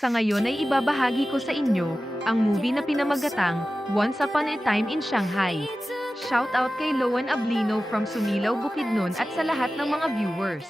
Sa ngayon ay ibabahagi ko sa inyo ang movie na pinamagatang Once Upon a Time in Shanghai. Shout out kay Loan Ablino from Sumilaw Bukidnon at sa lahat ng mga viewers.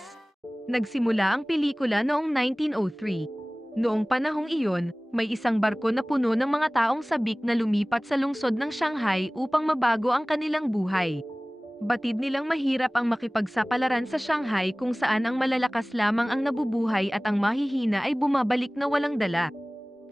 Nagsimula ang pelikula noong 1903. Noong panahong iyon, may isang barko na puno ng mga taong sabik na lumipat sa lungsod ng Shanghai upang mabago ang kanilang buhay. Batid nilang mahirap ang makipagsapalaran sa Shanghai kung saan ang malalakas lamang ang nabubuhay at ang mahihina ay bumabalik na walang dala.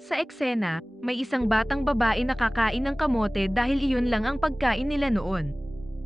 Sa eksena, may isang batang babae na kakain ng kamote dahil iyon lang ang pagkain nila noon.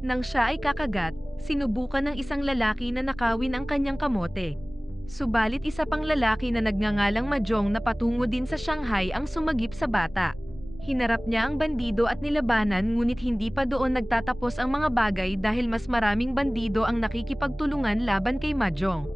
Nang siya ay kakagat, sinubukan ng isang lalaki na nakawin ang kanyang kamote. Subalit isa pang lalaki na nagngangalang Mahjong na patungo din sa Shanghai ang sumagip sa bata. Hinarap niya ang bandido at nilabanan ngunit hindi pa doon nagtatapos ang mga bagay dahil mas maraming bandido ang nakikipagtulungan laban kay Mahjong.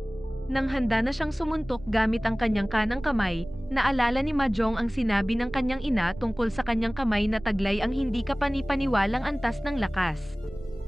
Nang handa na siyang sumuntok gamit ang kanyang kanang kamay, naalala ni Mahjong ang sinabi ng kanyang ina tungkol sa kanyang kamay na taglay ang hindi kapanipaniwalang antas ng lakas.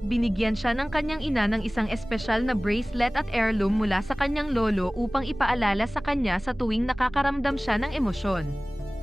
Binigyan siya ng kanyang ina ng isang espesyal na bracelet at heirloom mula sa kanyang lolo upang ipaalala sa kanya sa tuwing nakakaramdam siya ng emosyon.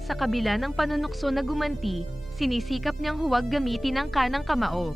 Sa kabila ng panunukso na gumanti, sinisikap niyang huwag gamitin ang kanang kamao.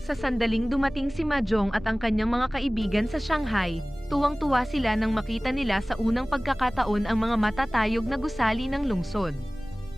Sa sandaling dumating si Mahjong at ang kanyang mga kaibigan sa Shanghai, tuwang-tuwa sila nang makita nila sa unang pagkakataon ang mga matatayog na gusali ng lungsod.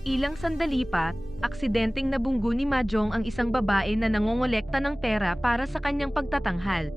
Ilang sandali pa, aksidenteng nabunggo ni Mahjong ang isang babae na nangongolekta ng pera para sa kanyang pagtatanghal.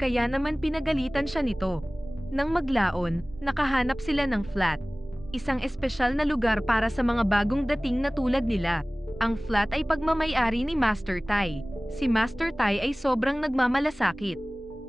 Kaya naman pinagalitan siya nito. Nang maglaon, nakahanap sila ng flat. Isang espesyal na lugar para sa mga bagong dating na tulad nila. Ang flat ay pagmamayari ni Master Tai. Si Master Tai ay sobrang nagmamalasakit.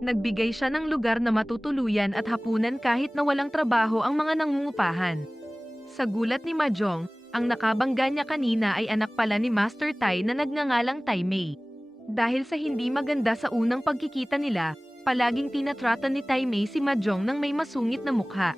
Nagbigay siya ng lugar na matutuluyan at hapunan kahit na walang trabaho ang mga nangungupahan. Sa gulat ni Mahjong, ang nakabangga niya kanina ay anak pala ni Master Tai na nagngangalang Tai Mei. Dahil sa hindi maganda sa unang pagkikita nila, palaging tinatrata ni Tai Mei si Mahjong ng may masungit na mukha.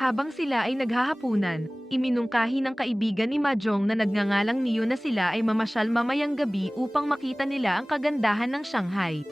Habang sila ay naghahapunan, iminungkahi ng kaibigan ni Mahjong na nagngangalang Niyo na sila ay mamasyal mamayang gabi upang makita nila ang kagandahan ng Shanghai.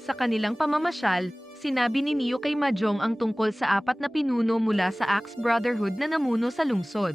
Sa kanilang pamamasyal, sinabi ni Niyo kay Mahjong ang tungkol sa apat na pinuno mula sa Axe Brotherhood na namuno sa lungsod.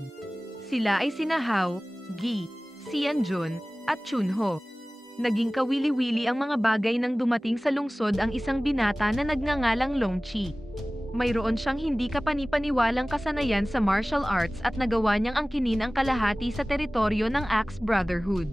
Sila ay sina Hao, Gi, Xianjun, at Chunho. Naging kawili-wili ang mga bagay nang dumating sa lungsod ang isang binata na nagngangalang Longchi. Mayroon siyang hindi kapanipaniwalang kasanayan sa martial arts at nagawa niyang angkinin ang kalahati sa teritoryo ng Axe Brotherhood.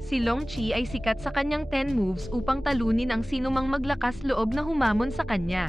Si Long Chi ay sikat sa kanyang 10 moves upang talunin ang sinumang maglakas loob na humamon sa kanya.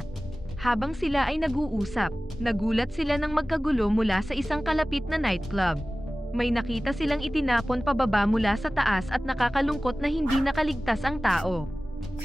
Habang sila ay nag-uusap, nagulat sila ng magkagulo mula sa isang kalapit na nightclub. May nakita silang itinapon pababa mula sa taas at nakakalungkot na hindi nakaligtas ang tao.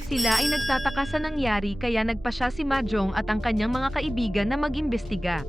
Sila ay nagtataka sa nangyari kaya nagpa siya si Mahjong at ang kanyang mga kaibigan na mag-imbestiga.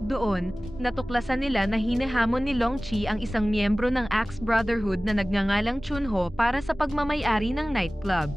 Doon, natuklasan nila na hinahamon ni Long Chi ang isang miyembro ng Axe Brotherhood na nagngangalang Chunho para sa pagmamayari ng nightclub.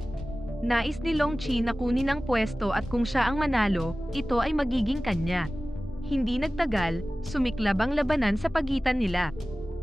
Nais ni Long Chi na kunin ang pwesto at kung siya ang manalo, ito ay magiging kanya. Hindi nagtagal, sumiklab ang labanan sa pagitan nila.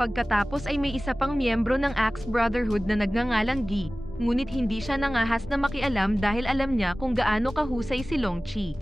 Pagkatapos ay may isa pang miyembro ng Axe Brotherhood na nagngangalang Gi, ngunit hindi siya nangahas na makialam dahil alam niya kung gaano kahusay si Long Chi.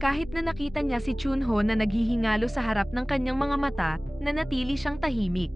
Kahit na nakita niya si Chunho na naghihingalo sa harap ng kanyang mga mata, nanatili siyang tahimik.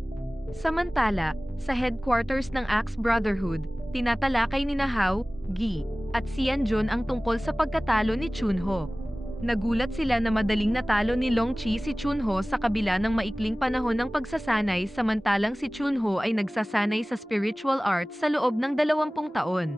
Samantala, sa headquarters ng Axe Brotherhood, tinatalakay ni Hao, Gi, at Xianjun ang tungkol sa pagkatalo ni Chunho. Nagulat sila na madaling natalo ni Long Chi si Chunho sa kabila ng maikling panahon ng pagsasanay samantalang si Chunho ay nagsasanay sa spiritual arts sa loob ng 20 taon.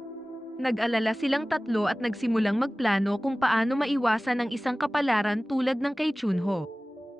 Nag-alala silang tatlo at nagsimulang magplano kung paano maiwasan ang isang kapalaran tulad ng kay Chunho.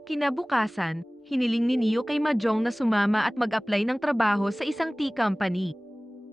Kinabukasan, hiniling ni Neo kay Mahjong na sumama at mag-apply ng trabaho sa isang tea company.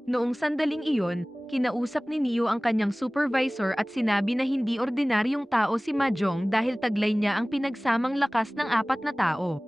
Noong sandaling iyon, kinausap ni Neo ang kanyang supervisor at sinabi na hindi ordinaryong tao si Mahjong dahil taglay niya ang pinagsamang lakas ng apat na tao.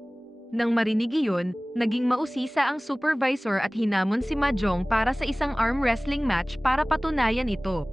Nang marinig iyon, naging mausisa ang supervisor at hinamon si Mahjong para sa isang arm wrestling match para patunayan ito.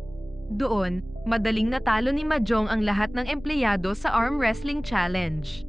Doon, madaling natalo ni Mahjong ang lahat ng empleyado sa arm wrestling challenge.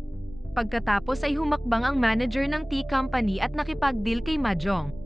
Pagkatapos ay humakbang ang manager ng tea company at nakipag-deal kay Mahjong.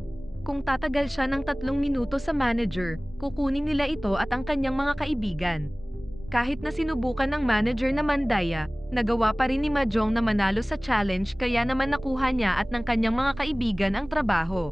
Kung tatagal siya ng tatlong minuto sa manager, kukunin nila ito at ang kanyang mga kaibigan. Kahit na sinubukan ng manager na mandaya, Nagawa pa rin ni Mahjong na manalo sa challenge kaya naman nakuha niya at ng kanyang mga kaibigan ang trabaho.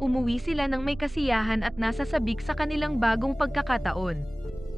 Umuwi sila ng may kasiyahan at nasa sabik sa kanilang bagong pagkakataon.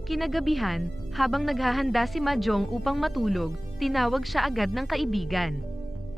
Kinagabihan, habang naghahanda si Mahjong upang matulog, tinawag siya agad ng kaibigan.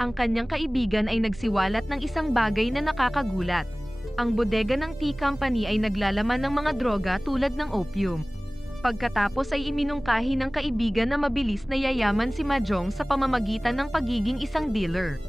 Ang kanyang kaibigan ay nagsiwalat ng isang bagay na nakakagulat. Ang bodega ng tea company ay naglalaman ng mga droga tulad ng opium. Pagkatapos ay iminungkahi ng kaibigan na mabilis na yayaman si Mahjong sa pamamagitan ng pagiging isang dealer.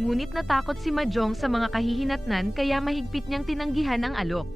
Ngunit natakot si Mahjong sa mga kahihinatnan kaya mahigpit niyang tinanggihan ang alok.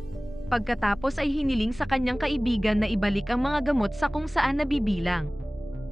Pagkatapos ay hiniling sa kanyang kaibigan na ibalik ang mga gamot sa kung saan nabibilang.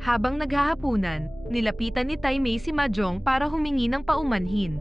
Habang naghahapunan, nilapitan ni Taimei si Mahjong para humingi ng paumanhin.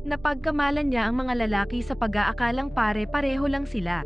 Napagkamalan niya ang mga lalaki sa pag-aakalang pare-pareho lang sila.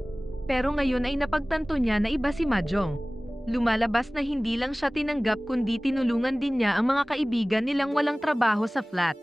Pero ngayon ay napagtanto niya na iba si Mahjong. Lumalabas na hindi lang siya tinanggap kundi tinulungan din niya ang mga kaibigan nilang walang trabaho sa flat.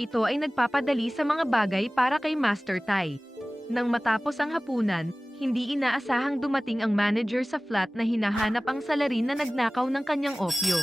Ito ay nagpapadali sa mga bagay para kay Master Tai. Nang matapos ang hapunan, hindi inaasahang dumating ang manager sa flat na hinahanap ang salarin na nagnakaw ng kanyang opyo.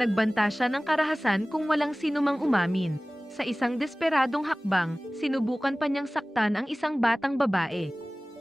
Nagbanta siya ng karahasan kung walang sinumang umamin. Sa isang desperadong hakbang, sinubukan pa niyang saktan ang isang batang babae.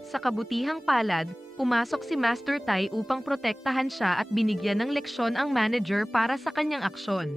Sa kabutihang palad, pumasok si Master Tai upang protektahan siya at binigyan ng leksyon ang manager para sa kanyang aksyon.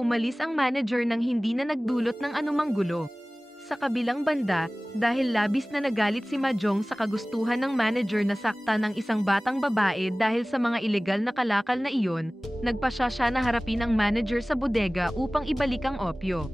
Umalis ang manager nang hindi na nagdulot ng anumang gulo. Sa kabilang banda, dahil labis na nagalit si Mahjong sa kagustuhan ng manager na sakta ng isang batang babae dahil sa mga ilegal na kalakal na iyon, nagpasya siya na harapin ang manager sa bodega upang ibalik ang opyo.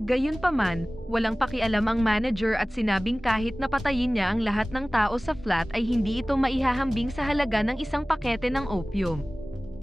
Gayunpaman, walang pakialam ang manager at sinabing kahit napatayin niya ang lahat ng tao sa flat ay hindi ito maihahambing sa halaga ng isang pakete ng opium.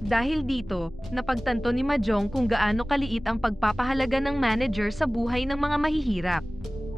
Dahil dito, napagtanto ni Mahjong kung gaano kaliit ang pagpapahalaga ng manager sa buhay ng mga mahihirap.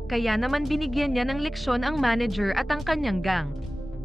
Kaya naman binigyan niya ng leksyon ang manager at ang kanyang gang.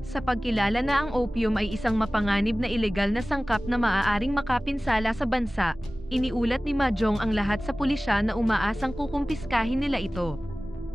Sa pagkilala na ang opium ay isang mapanganib na ilegal na sangkap na maaaring makapinsala sa bansa, iniulat ni Mahjong ang lahat sa pulisya na umaasang kukumpiskahin nila ito.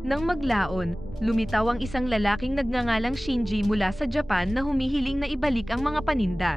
Nang maglaon, lumitaw ang isang lalaking nagngangalang Shinji mula sa Japan na humihiling na ibalik ang mga paninda.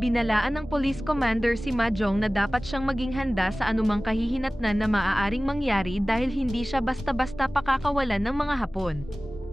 Binalaan ng police commander si Mahjong na dapat siyang maging handa sa anumang kahihinatnan na maaaring mangyari dahil hindi siya basta-basta pakakawalan ng mga Hapon.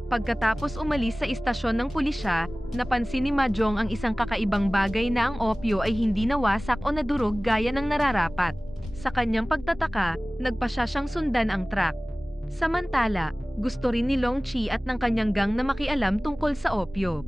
Pagkatapos umalis sa istasyon ng pulisya, napansin ni Mahjong ang isang kakaibang bagay na ang opyo ay hindi nawasak o nadurog gaya ng nararapat. Sa kanyang pagtataka, nagpasya siyang sundan ang truck. Samantala, gusto rin ni Long Chi at ng kanyang gang na makialam tungkol sa opyo.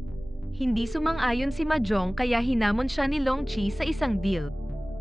Hindi sumang-ayon si Mahjong kaya hinamon siya ni Long Chi sa isang deal.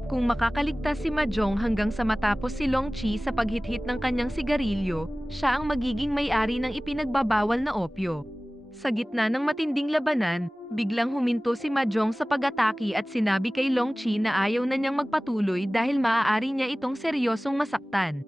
Kung makakaligtas si Mahjong hanggang sa matapos si Long Chi sa paghithit ng kanyang sigarilyo, siya ang magiging may-ari ng ipinagbabawal na opyo. Sa gitna ng matinding labanan, biglang huminto si Mahjong sa pag-atake at sinabi kay Long Chi na ayaw na niyang magpatuloy dahil maaari niya itong seryosong masaktan.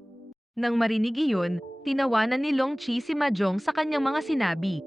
Nang marinig iyon, tinawanan ni Long Chi si Mahjong sa kanyang mga sinabi.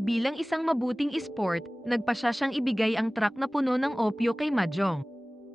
Bilang isang mabuting sport, nagpasya siyang ibigay ang truck na puno ng opyo kay Mahjong.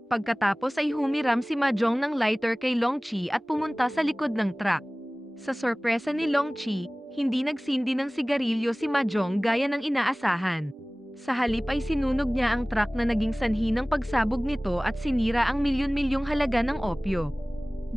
Pagkatapos ay humiram si Mahjong ng lighter kay Long Chi at pumunta sa likod ng truck. Sa sorpresa ni Long Chi, hindi nagsindi ng sigarilyo si Mahjong gaya ng inaasahan. Sa halip ay sinunog niya ang truck na naging sanhi ng pagsabog nito at sinira ang milyon-milyong halaga ng opyo.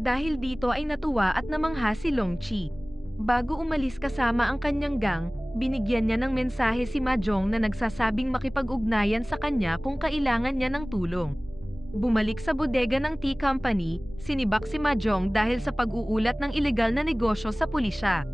Dahil dito ay natuwa at namangha si Long Chi. Bago umalis kasama ang kanyang gang, binigyan niya ng mensahe si Mahjong na nagsasabing makipag-ugnayan sa kanya kung kailangan niya ng tulong. Bumalik sa bodega ng tea company, sinibak si Mahjong dahil sa pag-uulat ng ilegal na negosyo sa pulisya.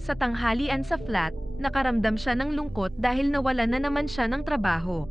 Sa tanghalian sa flat, nakaramdam siya ng lungkot dahil nawalan na naman siya ng trabaho.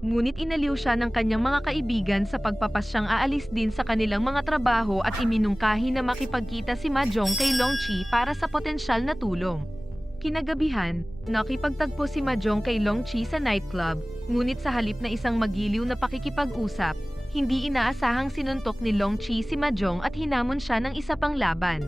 Ngunit inaliw siya ng kanyang mga kaibigan sa pagpapasyang aalis din sa kanilang mga trabaho at iminungkahi na makipagkita si Mahjong kay Long Chi para sa potensyal na tulong. Kinagabihan, nakipagtagpo si Mahjong kay Long Chi sa nightclub, ngunit sa halip na isang magiliw na pakikipag-usap, hindi inaasahang sinuntok ni Long Chi si Mahjong at hinamon siya ng isa pang laban.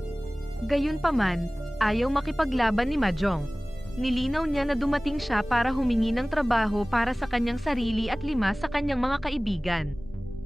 Gayunpaman, ayaw makipaglaban ni Mahjong. Nilinaw niya na dumating siya para humingi ng trabaho para sa kanyang sarili at lima sa kanyang mga kaibigan.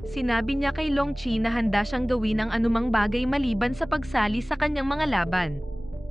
Sinabi niya kay Long Chi na handa siyang gawin ang anumang bagay maliban sa pagsali sa kanyang mga laban.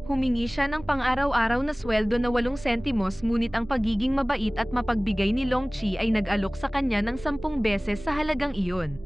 Humingi siya ng pang-araw-araw na sweldo na 8 sentimos ngunit ang pagiging mabait at mapagbigay ni Long Chi ay nag-alok sa kanya ng 10 beses sa halagang iyon.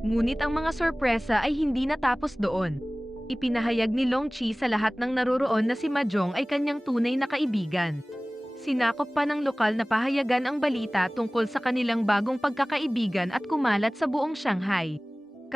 Ngunit ang mga sorpresa ay hindi natapos doon. Ipinahayag ni Long Chi sa lahat ng naroroon na si Mahjong ay kanyang tunay na kaibigan. Sinakop pa ng lokal na pahayagan ang balita tungkol sa kanilang bagong pagkakaibigan at kumalat sa buong Shanghai.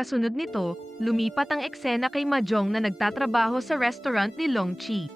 Kasunod nito, lumipat ang eksena kay Mahjong na nagtatrabaho sa restaurant ni Long Chi.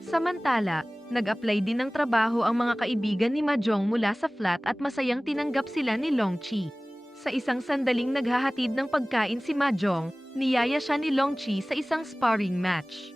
Samantala, nag-apply din ng trabaho ang mga kaibigan ni Mahjong mula sa flat at masayang tinanggap sila ni Long Chi. Sa isang sandaling naghahatid ng pagkain si Mahjong, niyaya siya ni Long Chi sa isang sparring match.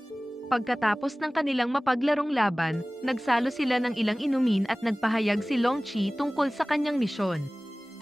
Pagkatapos ng kanilang mapaglarong laban, nagsalo sila ng ilang inumin at nagpahayag si Long Chi tungkol sa kanyang misyon.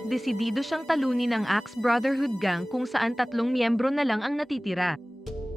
Desidido siyang talunin ang Axe Brotherhood Gang kung saan tatlong miyembro na lang ang natitira.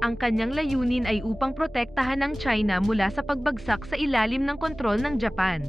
Ang kanyang layunin ay upang protektahan ang China mula sa pagbagsak sa ilalim ng kontrol ng Japan.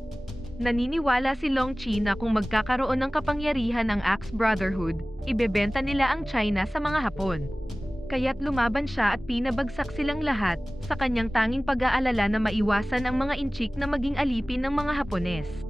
Naniniwala si Long Chi na kung magkakaroon ng kapangyarihan ang Axe Brotherhood, ibebenta nila ang China sa mga Hapon. Kaya't lumaban siya at pinabagsak silang lahat, sa kanyang tanging pag-aalala na maiwasan ang mga inchik na maging alipin ng mga Hapones.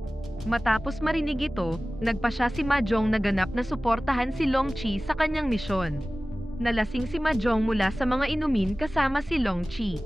Matapos marinig ito, nagpa siya si Mahjong na ganap na suportahan si Long Chi sa kanyang misyon. Nalasing si Mahjong mula sa mga inumin kasama si Long Chi.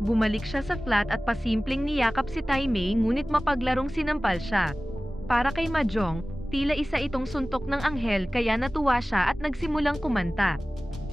Bumalik siya sa flat at pasimpleng niyakap si Tai Mei ngunit mapaglarong sinampal siya. Para kay Mahjong, tila isa itong suntok ng anghel kaya natuwa siya at nagsimulang kumanta.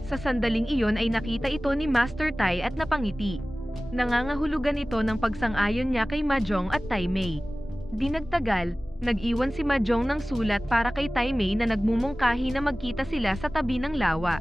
Sa sandaling iyon ay nakita ito ni Master Tai at napangiti. Nangangahulugan ito ng pagsang-ayon niya kay Mahjong at Tai Mei. Di nagtagal, nag-iwan si Mahjong ng sulat para kay Tai Mei na nagmumungkahi na magkita sila sa tabi ng lawa.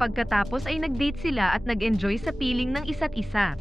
Pagkatapos ay nag-date sila at nag-enjoy sa piling ng isa't isa.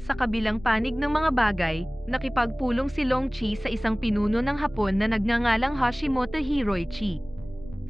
Sa kabilang panig ng mga bagay, nakipagpulong si Long Chi sa isang pinuno ng Hapon na nagngangalang Hashimoto Hiroichi.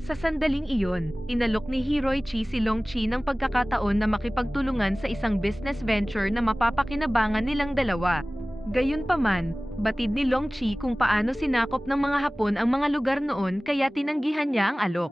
Sa sandaling iyon, inalok ni Hiroichi si Long Chi ng pagkakataon na makipagtulungan sa isang business venture na mapapakinabangan nilang dalawa. Gayunpaman, batid ni Long Chi kung paano sinakop ng mga Hapon ang mga lugar noon kaya tinanggihan niya ang alok.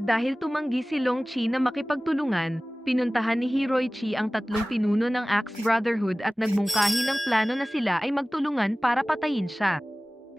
Dahil tumanggi si Long Chi na makipagtulungan, pinuntahan ni Hiroichi ang tatlong pinuno ng Axe Brotherhood at nagmungkahi ng plano na sila ay magtulungan para patayin siya.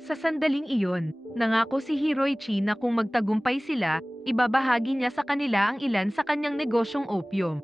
Sa sandaling iyon, nangako si Hiroichi na kung magtagumpay sila, ibabahagi niya sa kanila ang ilan sa kanyang negosyong opium.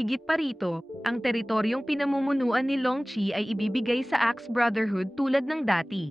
Higit pa rito, ang teritoryong pinamumunuan ni Long Chi ay ibibigay sa Axe Brotherhood tulad ng dati.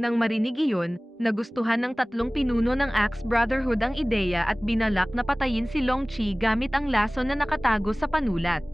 Nang marinig iyon, nagustuhan ng tatlong pinuno ng Axe Brotherhood ang ideya at binalak na patayin si Long Chi gamit ang lason na nakatago sa panulat.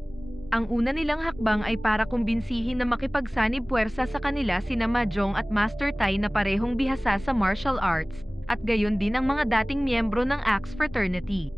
Ang una nilang hakbang ay para kumbinsihin na makipagsanib puwersa sa kanila sina Mahjong at Master Tai na parehong bihasa sa martial arts, at gayon din ang mga dating miyembro ng Axe Fraternity.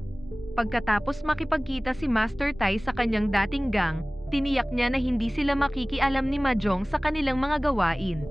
Pagkatapos makipagkita si Master Tai sa kanyang dating gang, tiniyak niya na hindi sila makikialam ni Mahjong sa kanilang mga gawain.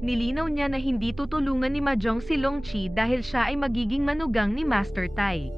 Nilinaw niya na hindi tutulungan ni Mahjong si Long Chi dahil siya ay magiging manugang ni Master Tai.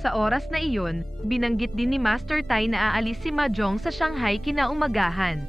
Sa oras na iyon, binanggit din ni Master Tai na aalis si Mahjong sa Shanghai kinaumagahan.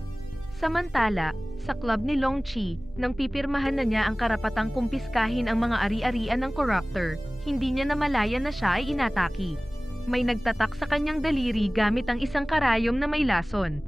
Samantala, sa club ni Long Chi, nang pipirmahan na niya ang karapatang kumpiskahin ang mga ari-arian ng corruptor, hindi niya namalayan na siya ay inataki. May nagtatak sa kanyang daliri gamit ang isang karayom na may lason.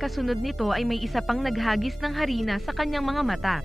Kasunod nito ay may isa pang naghagis ng harina sa kanyang mga mata.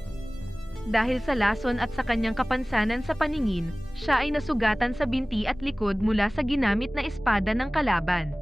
Dahil sa lason at sa kanyang kapansanan sa paningin, siya ay nasugatan sa binti at likod mula sa ginamit na espada ng kalaban.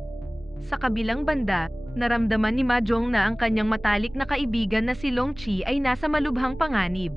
Sa kabilang banda, naramdaman ni Mahjong na ang kanyang matalik na kaibigan na si Long Chi ay nasa malubhang panganib.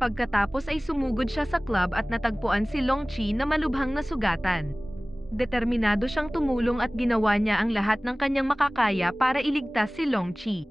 Pagkatapos ay sumugod siya sa club at natagpuan si Long Chi na malubhang nasugatan. Determinado siyang tumulong at ginawa niya ang lahat ng kanyang makakaya para iligtas si Long Chi.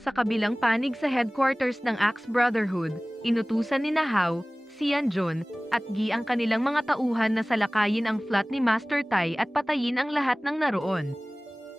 Sa kabilang panig sa headquarters ng Axe Brotherhood, inutusan ni Nahao, Sian Jun, at Gi ang kanilang mga tauhan na salakayin ang flat ni Master Tai at patayin ang lahat ng naroon.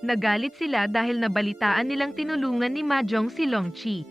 Nagalit sila dahil nabalitaan nilang tinulungan ni Mahjong si Long Chi.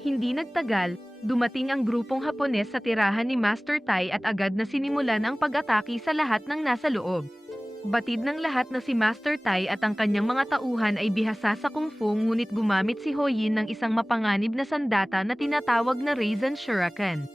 Hindi nagtagal, dumating ang grupong Hapones sa tirahan ni Master Tai at agad na sinimulan ang pag-atake sa lahat ng nasa loob. Batid ng lahat na si Master Tai at ang kanyang mga tauhan ay bihasa sa kung fu ngunit gumamit si Hoyin ng isang mapanganib na sandata na tinatawag na Raisin Shuriken.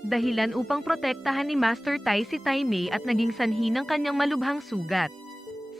Dahilan upang protektahan ni Master Tai si Tai Mei at naging sanhi ng kanyang malubhang sugat.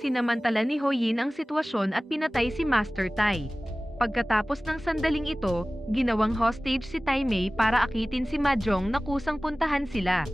Sinamantala ni Hoyin ang sitwasyon at pinatay si Master Tai. Pagkatapos ng sandaling ito, ginawang hostage si Tai Mei para akitin si Mahjong na kusang puntahan sila.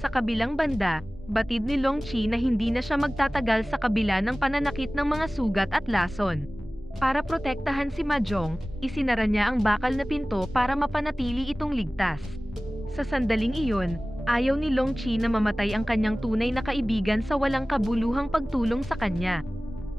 Sa kabilang banda, Batid ni Long Chi na hindi na siya magtatagal sa kabila ng pananakit ng mga sugat at lason. Para protektahan si Mahjong, isinara niya ang bakal na pinto para mapanatili itong ligtas. Sa sandaling iyon, ayaw ni Long Chi na mamatay ang kanyang tunay na kaibigan sa walang kabuluhang pagtulong sa kanya.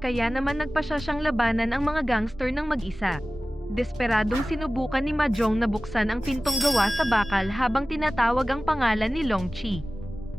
Kaya naman nagpasya siyang labanan ang mga gangster ng mag-isa. Desperadong sinubukan ni Mahjong na buksan ang pintong gawa sa bakal habang tinatawag ang pangalan ni Long Chi.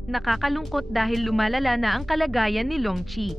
Nakakalungkot dahil lumalala na ang kalagayan ni Long Chi.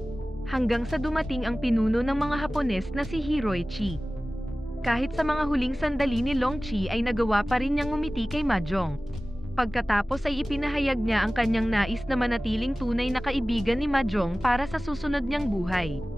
Hanggang sa dumating ang pinuno ng mga Hapones na si Hiroichi. Kahit sa mga huling sandali ni Long Chi ay nagawa pa rin niyang ngumiti kay Mahjong. Pagkatapos ay ipinahayag niya ang kanyang nais na manatiling tunay na kaibigan ni Mahjong para sa susunod niyang buhay.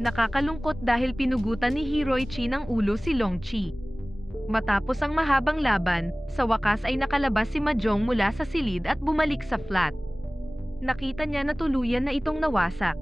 Nakakalungkot dahil pinugutan ni Hiroichi ng ulo si Long Chi. Matapos ang mahabang laban, sa wakas ay nakalabas si Mahjong mula sa silid at bumalik sa flat. Nakita niya na tuluyan na itong nawasak.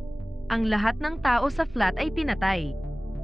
Ang lahat ng tao sa flat ay pinatay.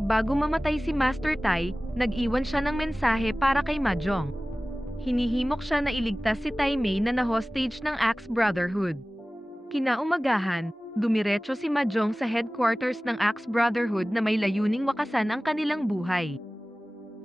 Bago mamatay si Master Tai, nag-iwan siya ng mensahe para kay Mahjong. Hinihimok siya na iligtas si Tai Mei na na-hostage ng Axe Brotherhood. Kinaumagahan, dumiretso si Mahjong sa headquarters ng Axe Brotherhood na may layuning wakasan ang kanilang buhay.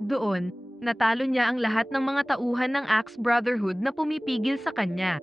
Doon, natalo niya ang lahat ng mga tauhan ng Axe Brotherhood na pumipigil sa kanya.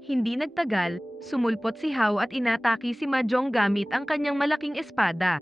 Hindi nagtagal, sumulpot si Hao at inatake si Mahjong gamit ang kanyang malaking espada.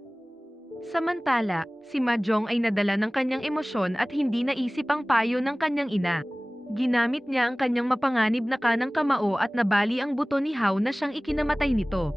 Samantala, si Mahjong ay nadala ng kanyang emosyon at hindi naisip ang payo ng kanyang ina. Ginamit niya ang kanyang mapanganib na kanang kamao at nabali ang buto ni Hao na siyang ikinamatay nito.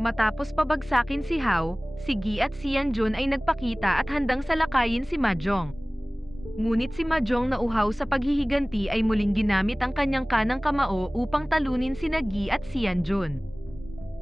Matapos pabagsakin si Hao, si Gi at si Yanjun ay nagpakita at handang salakayin si Mahjong. Ngunit si Mahjong na uhaw sa paghihiganti ay muling ginamit ang kanyang kanang kamao upang talunin si Nagi at si Yanjun.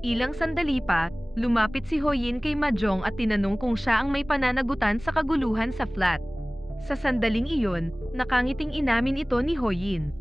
Ilang sandali pa, lumapit si Hoyin kay Mahjong at tinanong kung siya ang may pananagutan sa kaguluhan sa flat. Sa sandaling iyon, nakangiting inamin ito ni Hoyin.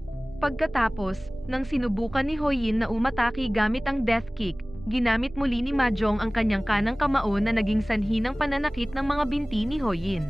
Pagkatapos, nang sinubukan ni Hoyin na umatake gamit ang death kick, ginamit muli ni Mahjong ang kanyang kanang kamao na naging sanhi ng pananakit ng mga binti ni Hoyin.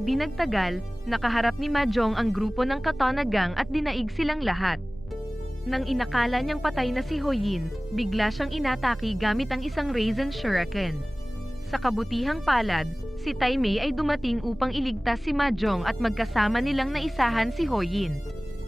Dinagtagal, nakaharap ni Mahjong ang grupo ng Katana Gang at dinaig silang lahat. Nang inakala niyang patay na si Hoyin, bigla siyang inatake gamit ang isang Raisin Shuriken. Sa kabutihang palad, si Tai Mei ay dumating upang iligtas si Mahjong at magkasama nilang naisahan si Hoyin.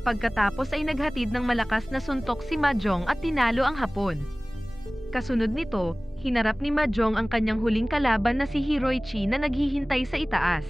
Pagkatapos ay naghatid ng malakas na suntok si Mahjong at tinalo ang Hapon. Kasunod nito, hinarap ni Mahjong ang kanyang huling kalaban na si Hiroichi na naghihintay sa itaas.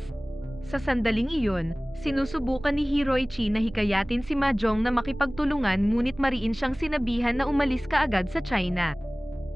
Sa sandaling iyon, sinusubukan ni Hiroichi na hikayatin si Mahjong na makipagtulungan ngunit mariin siyang sinabihan na umalis kaagad sa China.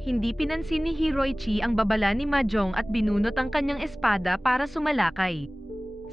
Hindi pinansin ni Hiroichi ang babala ni Mahjong at binunot ang kanyang espada para sumalakay.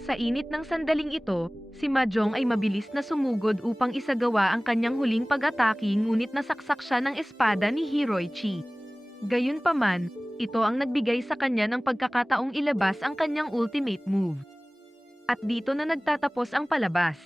Sa init ng sandaling ito, si Mahjong ay mabilis na sumugod upang isagawa ang kanyang huling pag-atake ngunit nasaksak siya ng espada ni Hiroichi. Gayunpaman, ito ang nagbigay sa kanya ng pagkakataong ilabas ang kanyang ultimate move. At dito na nagtatapos ang palabas.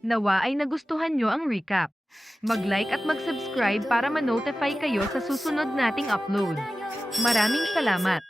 Nawa ay nagustuhan nyo ang recap. Mag-like at mag-subscribe para ma-notify kayo sa susunod nating upload. Maraming salamat!